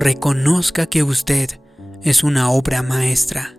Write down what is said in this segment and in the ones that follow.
reconozca que usted es una obra maestra.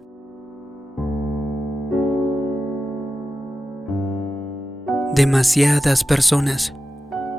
Demasiadas personas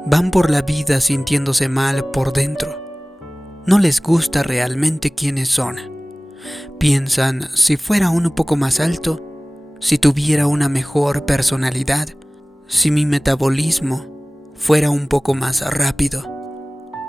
van por la vida sintiéndose mal por dentro. No les gusta realmente quiénes son. Piensan si fuera un poco más alto, si tuviera una mejor personalidad, si mi metabolismo fuera un poco más rápido.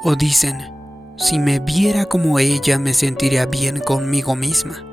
O dicen, si me viera como ella me sentiría bien conmigo misma.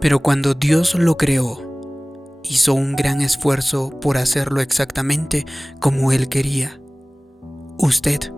Pero cuando Dios lo creó, hizo un gran esfuerzo por hacerlo exactamente como Él quería. Usted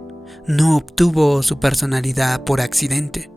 no obtuvo su personalidad por accidente.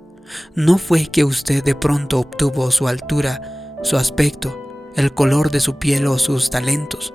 No fue que usted de pronto obtuvo su altura, su aspecto, el color de su piel o sus talentos.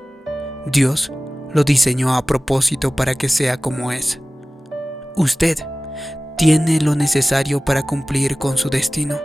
Dios lo diseñó a propósito para que sea como es. Usted tiene lo necesario para cumplir con su destino.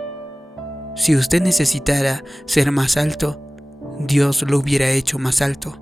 Si usted necesitara ser más alto, Dios lo hubiera hecho más alto.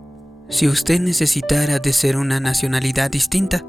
Si usted necesitara de ser una nacionalidad distinta,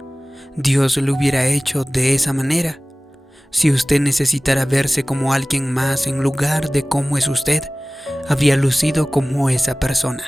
Dios lo hubiera hecho de esa manera. Si usted necesitara verse como alguien más en lugar de cómo es usted, habría lucido como esa persona.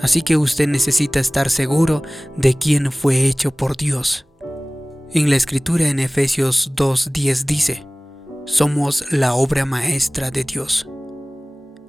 Así que usted necesita estar seguro de quién fue hecho por Dios. En la escritura en Efesios 2.10 dice, somos la obra maestra de Dios.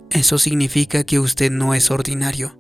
Eso significa que usted no es ordinario.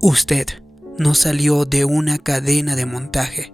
Usted no salió de una cadena de montaje.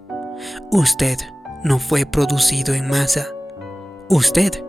Usted no fue producido en masa. Usted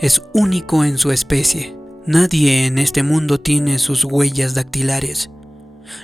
es único en su especie. Nadie en este mundo tiene sus huellas dactilares.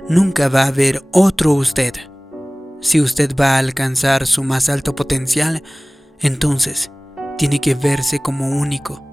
Nunca va a haber otro usted. Si usted va a alcanzar su más alto potencial, entonces tiene que verse como único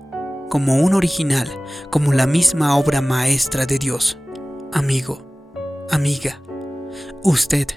como un original, como la misma obra maestra de Dios. Amigo, amiga, usted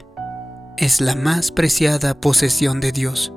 es la más preciada posesión de Dios.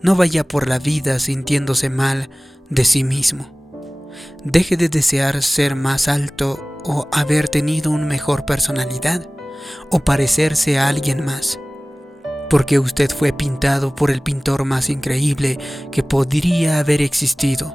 No vaya por la vida sintiéndose mal de sí mismo. Deje de desear ser más alto o haber tenido una mejor personalidad o parecerse a alguien más, porque usted fue pintado por el pintor más increíble que podría haber existido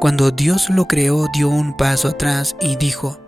cuando Dios lo creó dio un paso atrás y dijo,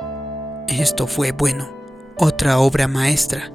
esto fue bueno, otra obra maestra.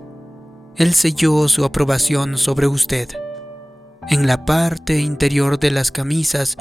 Él selló su aprobación sobre usted. En la parte interior de las camisas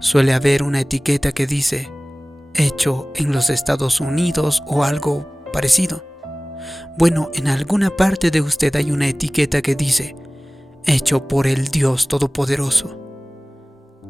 suele haber una etiqueta que dice, hecho en los Estados Unidos o algo parecido. Bueno, en alguna parte de usted hay una etiqueta que dice, hecho por el Dios Todopoderoso.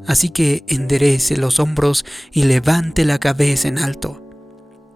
Así que enderece los hombros y levante la cabeza en alto,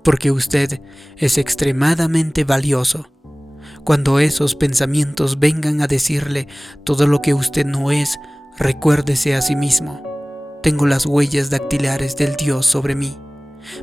porque usted es extremadamente valioso. Cuando esos pensamientos vengan a decirle todo lo que usted no es, recuérdese a sí mismo. Tengo las huellas dactilares del Dios sobre mí,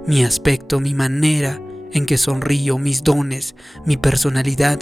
mi aspecto, mi manera en que sonrío, mis dones, mi personalidad.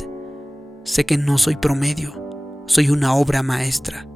Sé que no soy promedio, soy una obra maestra.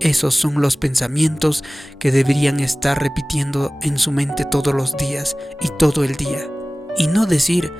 Esos son los pensamientos que deberían estar repitiendo en su mente todos los días y todo el día. Y no decir,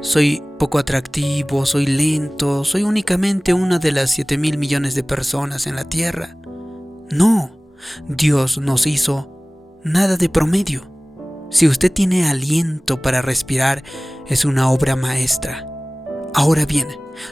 soy poco atractivo, soy lento, soy únicamente una de las 7 mil millones de personas en la Tierra. No, Dios nos hizo nada de promedio. Si usted tiene aliento para respirar, es una obra maestra. Ahora bien,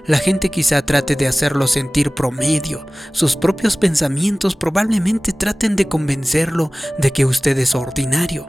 la gente quizá trate de hacerlo sentir promedio. Sus propios pensamientos probablemente traten de convencerlo de que usted es ordinario.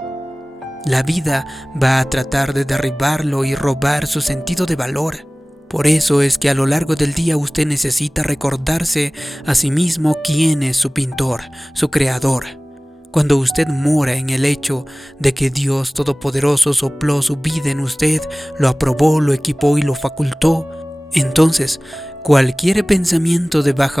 La vida va a tratar de derribarlo y robar su sentido de valor. Por eso es que a lo largo del día usted necesita recordarse a sí mismo quién es su pintor, su creador. Cuando usted mora en el hecho de que Dios Todopoderoso sopló su vida en usted, lo aprobó, lo equipó y lo facultó, entonces, cualquier pensamiento de baja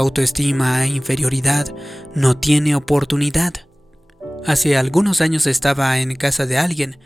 autoestima e inferioridad no tiene oportunidad. Hace algunos años estaba en casa de alguien.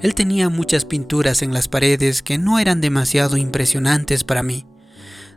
Él tenía muchas pinturas en las paredes que no eran demasiado impresionantes para mí.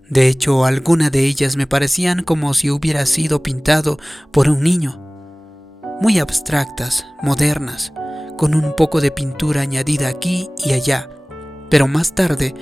De hecho, algunas de ellas me parecían como si hubiera sido pintado por un niño. Muy abstractas, modernas, con un poco de pintura añadida aquí y allá. Pero más tarde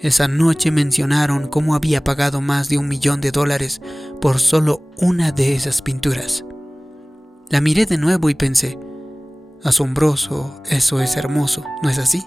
esa noche mencionaron cómo había pagado más de un millón de dólares por solo una de esas pinturas. La miré de nuevo y pensé, asombroso, eso es hermoso, ¿no es así?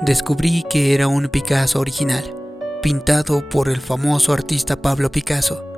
Descubrí que era un Picasso original, pintado por el famoso artista Pablo Picasso.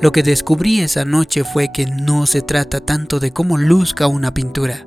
Lo que descubrí esa noche fue que no se trata tanto de cómo luzca una pintura,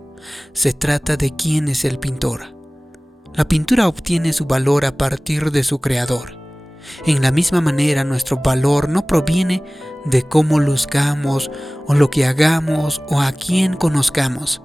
se trata de quién es el pintor. La pintura obtiene su valor a partir de su creador. En la misma manera nuestro valor no proviene de cómo luzcamos o lo que hagamos o a quién conozcamos.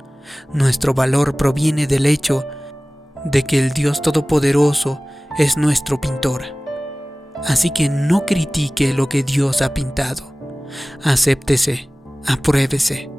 Nuestro valor proviene del hecho de que el Dios Todopoderoso es nuestro pintor. Así que no critique lo que Dios ha pintado. Acéptese, apruébese.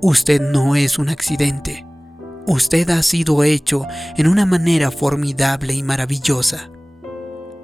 Usted no es un accidente. Usted ha sido hecho en una manera formidable y maravillosa.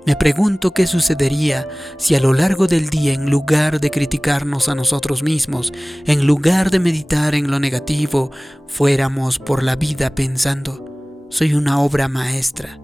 Me pregunto qué sucedería si a lo largo del día, en lugar de criticarnos a nosotros mismos, en lugar de meditar en lo negativo, fuéramos por la vida pensando, soy una obra maestra,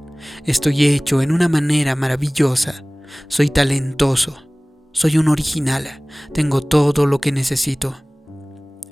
estoy hecho en una manera maravillosa, soy talentoso, soy un original, tengo todo lo que necesito.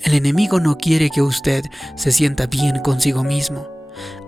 El enemigo no quiere que usted se sienta bien consigo mismo.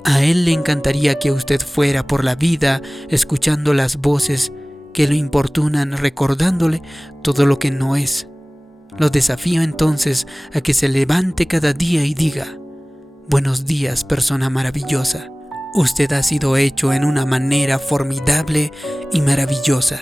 A él le encantaría que usted fuera por la vida escuchando las voces que lo importunan, recordándole todo lo que no es. Lo desafío entonces a que se levante cada día y diga, Buenos días, persona maravillosa. Usted ha sido hecho en una manera formidable y maravillosa.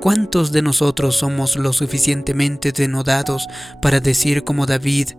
¿Cuántos de nosotros somos lo suficientemente denodados para decir como David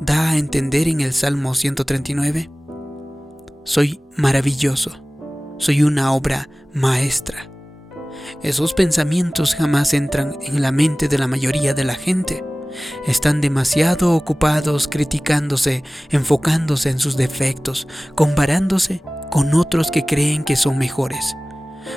da a entender en el Salmo 139? Soy maravilloso, soy una obra maestra. Esos pensamientos jamás entran en la mente de la mayoría de la gente. Están demasiado ocupados criticándose, enfocándose en sus defectos, comparándose con otros que creen que son mejores.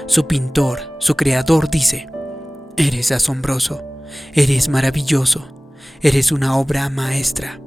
Su pintor, su creador dice, Eres asombroso, eres maravilloso, eres una obra maestra.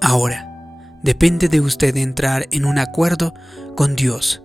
Ahora, depende de usted entrar en un acuerdo con Dios.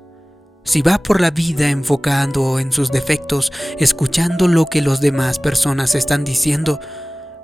Si va por la vida enfocando en sus defectos, escuchando lo que las demás personas están diciendo,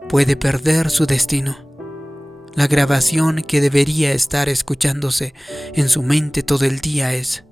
puede perder su destino. La grabación que debería estar escuchándose en su mente todo el día es,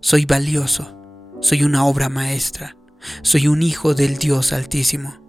soy valioso, soy una obra maestra, soy un hijo del Dios Altísimo.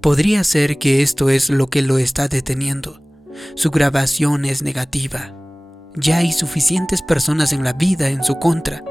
Podría ser que esto es lo que lo está deteniendo. Su grabación es negativa. Ya hay suficientes personas en la vida en su contra.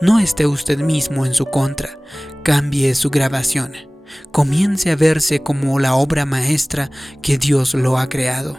No esté usted mismo en su contra. Cambie su grabación. Comience a verse como la obra maestra que Dios lo ha creado.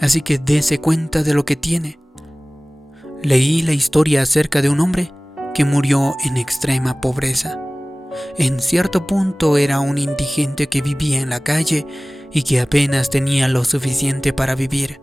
Así que dése cuenta de lo que tiene. Leí la historia acerca de un hombre que murió en extrema pobreza. En cierto punto era un indigente que vivía en la calle y que apenas tenía lo suficiente para vivir.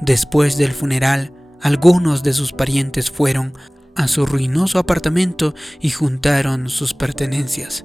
Después del funeral, algunos de sus parientes fueron a su ruinoso apartamento y juntaron sus pertenencias.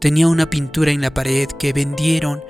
Tenía una pintura en la pared que vendieron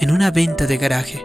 en una venta de garaje.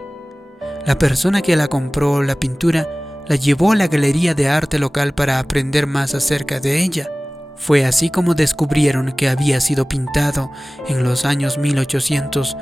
La persona que la compró la pintura la llevó a la galería de arte local para aprender más acerca de ella. Fue así como descubrieron que había sido pintado en los años 1800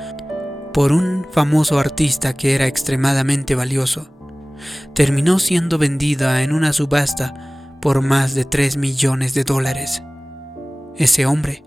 por un famoso artista que era extremadamente valioso. Terminó siendo vendida en una subasta por más de 3 millones de dólares. Ese hombre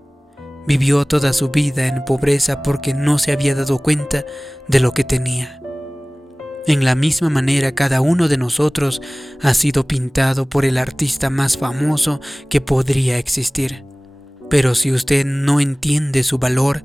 vivió toda su vida en pobreza porque no se había dado cuenta de lo que tenía. En la misma manera, cada uno de nosotros ha sido pintado por el artista más famoso que podría existir. Pero si usted no entiende su valor,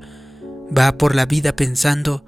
va por la vida pensando,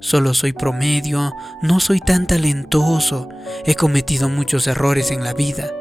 solo soy promedio, no soy tan talentoso, he cometido muchos errores en la vida.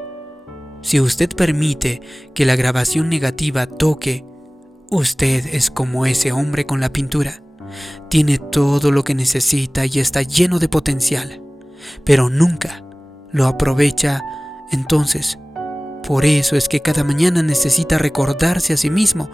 Si usted permite que la grabación negativa toque, usted es como ese hombre con la pintura. Tiene todo lo que necesita y está lleno de potencial, pero nunca lo aprovecha. Entonces. Por eso es que cada mañana necesita recordarse a sí mismo,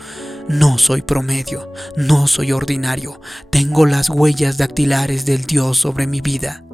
no soy promedio, no soy ordinario, tengo las huellas dactilares del Dios sobre mi vida.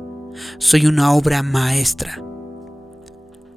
Soy una obra maestra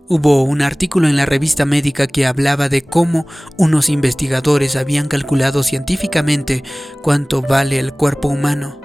Hubo un artículo en la revista médica que hablaba de cómo unos investigadores habían calculado científicamente cuánto vale el cuerpo humano.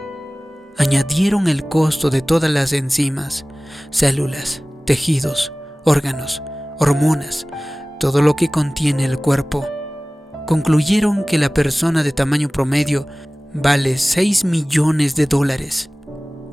añadieron el costo de todas las enzimas, células, tejidos, órganos, hormonas, todo lo que contiene el cuerpo. Concluyeron que la persona de tamaño promedio vale 6 millones de dólares.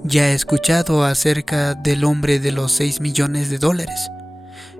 Ya he escuchado acerca del hombre de los 6 millones de dólares,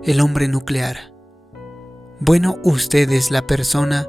el hombre nuclear. Bueno, usted es la persona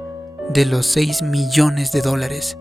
de los 6 millones de dólares.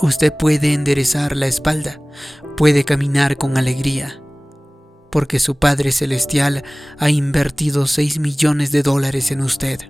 Usted puede enderezar la espalda, puede caminar con alegría, porque su Padre Celestial ha invertido 6 millones de dólares en usted.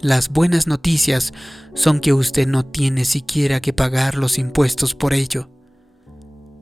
Las buenas noticias son que usted no tiene siquiera que pagar los impuestos por ello.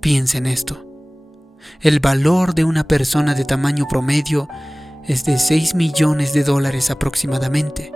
Piense en esto. El valor de una persona de tamaño promedio es de 6 millones de dólares aproximadamente.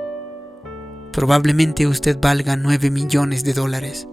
Probablemente usted valga 9 millones de dólares.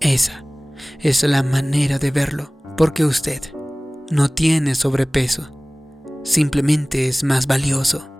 Esa es la manera de verlo, porque usted no tiene sobrepeso, simplemente es más valioso.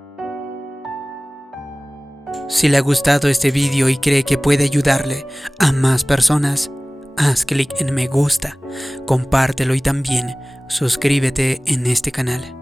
Si le ha gustado este vídeo y cree que puede ayudarle a más personas, haz clic en me gusta, compártelo y también suscríbete en este canal.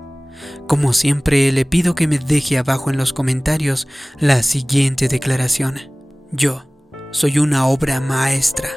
Como siempre, le pido que me deje abajo en los comentarios la siguiente declaración. Yo soy una obra maestra.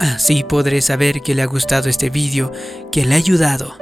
Así podré saber que le ha gustado este vídeo, que le ha ayudado.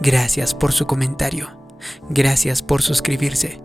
Gracias por su comentario. Gracias por suscribirse.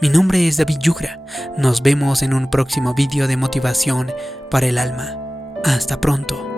Mi nombre es David Yugra. Nos vemos en un próximo vídeo de motivación para el alma. Hasta pronto.